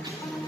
Gracias.